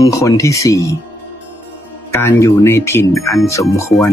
งคลที่สี่การอยู่ในถิ่นอันสมควร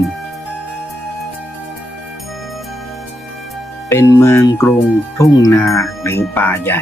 เป็นเมืองกรุงทุ่งนาหรือป่าใหญ่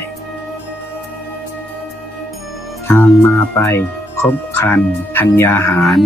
ทางมาไปครบคันธัญญาหาร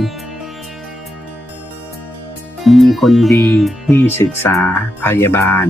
มีคนดีที่ศึกษาพยาบาล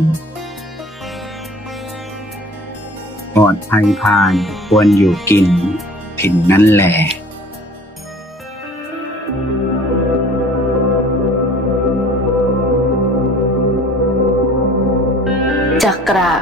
ปลอดภัยพานควรอยู่กินถิ่นนั้นแหละ จักระ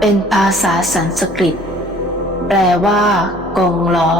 เป็นภาษาสันสกฤต แปลว่ากงล้อ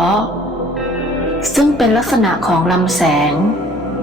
ซึ่งเป็นลักษณะของลำแสง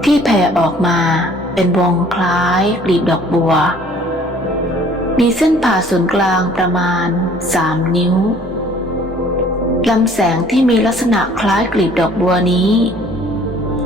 ที่แผ่ออกมาเป็นวงคล้ายกลีบดอกบัว มีเส้นผ่าศูนย์กลางประมาณ 3 นิ้วลำแสงที่มีลักษณะคล้ายกลีบดอกบัวนี้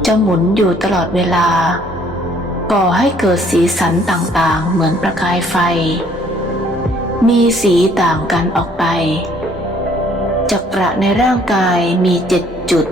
จะหมุนอยู่ตลอดเวลา ก่อให้เกิดสีสันต่างๆ เหมือนประกายไฟ มีสีต่างกันออกไป จักระในร่างกายมีเจ็ดจุด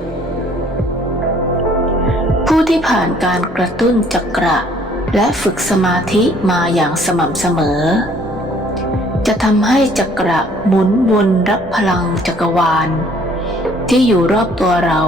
ผู้ที่ผ่านการกระตุ้นจักระและฝึกสมาธิมาอย่างสม่ำเสมอ จะทำให้จักระหมุนวนรับพลังจักรวาล ที่อยู่รอบตัวเรา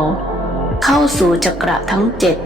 เข้าสู่จักระทั้งเจ็ด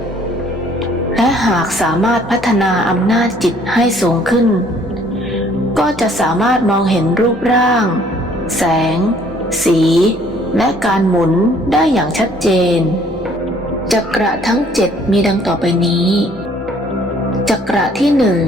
และหากสามารถพัฒนาอำนาจจิตให้สูงขึ้น ก็จะสามารถมองเห็นรูปร่าง แสง สี และการหมุนได้อย่างชัดเจน จักระทั้งเจ็ดมีดังต่อไปนี้ จักระที่หนึ่ง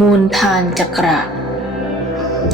มูลทานจักระ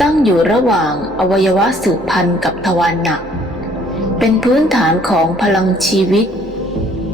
ตั้งอยู่ระหว่างอวัยวะสืบพันธุ์กับทวารหนัก เป็นพื้นฐานของพลังชีวิต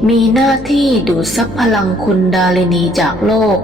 มีหน้าที่ดูดซับพลังคุณดาลินีจากโลก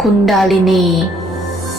คุณดาลินี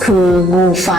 คืองูไฟ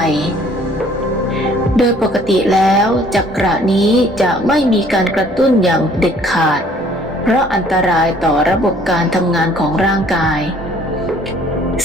โดยปกติแล้วจักระนี้จะไม่มีการกระตุ้นอย่างเด็ดขาด เพราะอันตรายต่อระบบการทำงานของร่างกาย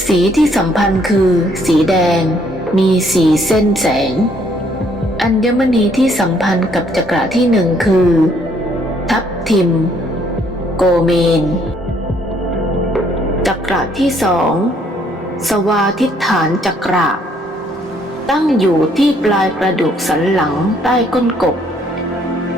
สีที่สัมพันธ์คือ สีแดง มีสีเส้นแสง อัญมณีที่สัมพันธ์กับจักระที่หนึ่งคือ ทับทิม โกเมนจักระที่สอง สวาทิฏฐานจักระ ตั้งอยู่ที่ปลายกระดูกสันหลังใต้ก้นกบ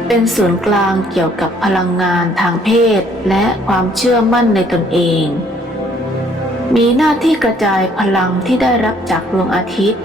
เป็นศูนย์กลางเกี่ยวกับพลังงานทางเพศและความเชื่อมั่นในตนเอง มีหน้าที่กระจายพลังที่ได้รับจากดวงอาทิตย์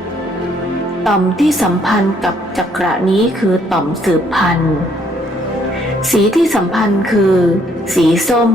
ต่อมที่สัมพันธ์กับจักระนี้คือต่อมสืบพันธุ์ สีที่สัมพันธ์คือ สีส้ม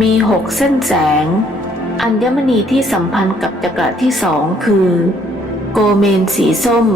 มีหกเส้นแสง อัญมณีที่สัมพันธ์กับจักระที่สองคือ โกเมนสีส้ม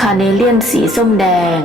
คาเนเลียนสีส้มแดง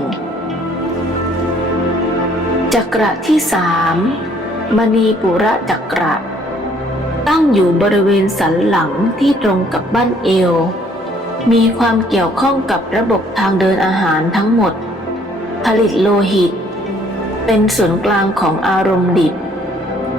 จักระที่สามมณีปุระจักระ ตั้งอยู่บริเวณสันหลังที่ตรงกับบ้านเอว มีความเกี่ยวข้องกับระบบทางเดินอาหารทั้งหมด ผลิตโลหิต เป็นศูนย์กลางของอารมณ์ดิบ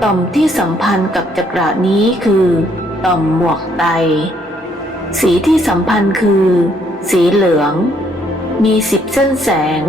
ต่อมที่สัมพันธ์กับจักระนี้คือ ต่อมหมวกไต สีที่สัมพันธ์คือ สีเหลือง มีสิบเส้นแสง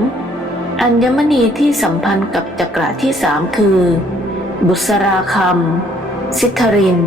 อัญมณีที่สัมพันธ์กับจักระที่สามคือ บุษราคำสิทธริน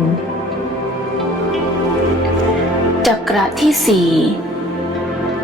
จักระที่สี่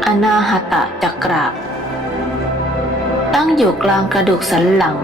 อนาหตะจักระตั้งอยู่กลางกระดูกสันหลัง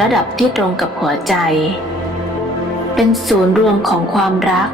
ระดับที่ตรงกับหัวใจ เป็นศูนย์รวมของความรัก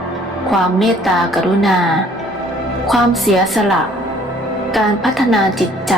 ความเมตตากรุณา ความเสียสละ การพัฒนาจิตใจ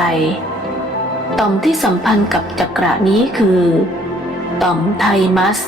ต่อมที่สัมพันธ์กับจักระนี้คือ ต่อมไทมัส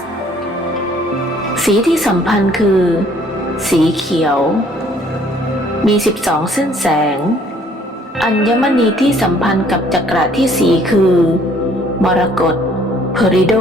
สีที่สัมพันธ์คือ สีเขียว มี 12 เส้นแสง อัญมณีที่สัมพันธ์กับจักระที่สีคือ มรกตเพริโด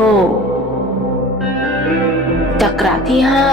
กระที่ห้า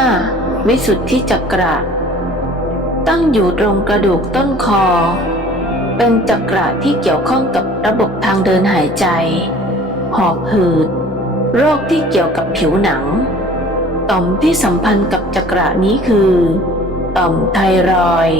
วิสุทธิจักระ ตั้งอยู่ตรงกระดูกต้นคอ เป็นจักระที่เกี่ยวข้องกับระบบทางเดินหายใจ หอบหืด โรคที่เกี่ยวกับผิวหนัง ต่อมที่สัมพันธ์กับจักระนี้คือ ต่อมไทรอย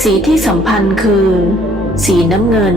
สีที่สัมพันธ์คือ สีน้ำเงิน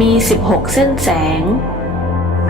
มี 16 เส้นแสง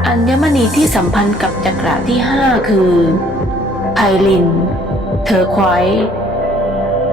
อัญมณีที่สัมพันธ์กับจักระที่ 5 คือ ไพลิน เทอร์ควอย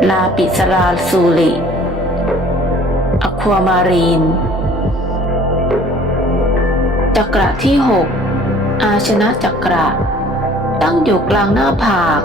ลาปิสลาซูริอความารีน จักระที่ 6 อาชนะจักระ ตั้งอยู่กลางหน้าผาก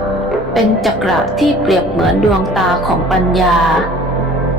เป็นจักระที่เปรียบเหมือนดวงตาของปัญญา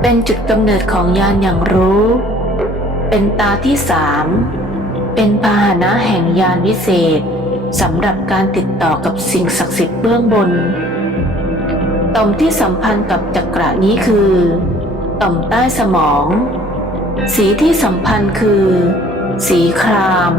เป็นจุดกำเนิดของญาณอย่างรู้ เป็นตาที่สาม เป็นพาหนะแห่งญาณวิเศษ สำหรับการติดต่อกับสิ่งศักดิ์สิทธิ์เบื้องบน ต่อมที่สัมพันธ์กับจักระนี้คือ ต่อมใต้สมอง สีที่สัมพันธ์คือ สีคราม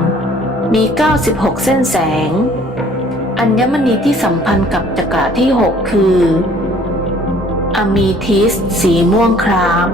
มี 96 เส้นแสง อัญมณีที่สัมพันธ์กับจักระที่ 6 คืออะมีทิส สีม่วงคราม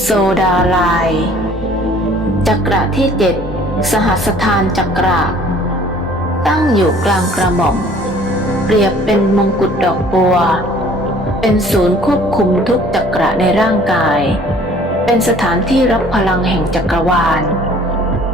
โซดาไลน์จักระที่ 7 สหัสถานจักระ ตั้งอยู่กลางกระหม่อม เปรียบเป็นมงกุฎดอกบัว เป็นศูนย์ควบคุมทุกจักระในร่างกาย เป็นสถานที่รับพลังแห่งจักรวาล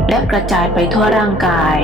และกระจายไปทั่วร่างกาย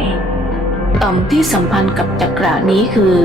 ต่อมที่สัมพันธ์กับจักระนี้คือ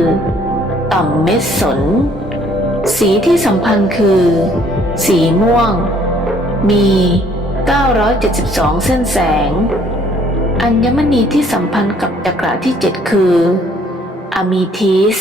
ต่อมเม็ดสน สีที่สัมพันธ์คือ สีม่วง มี 972 เส้นแสง อัญมณีที่สัมพันธ์กับจักระที่ 7 คืออะมีทิส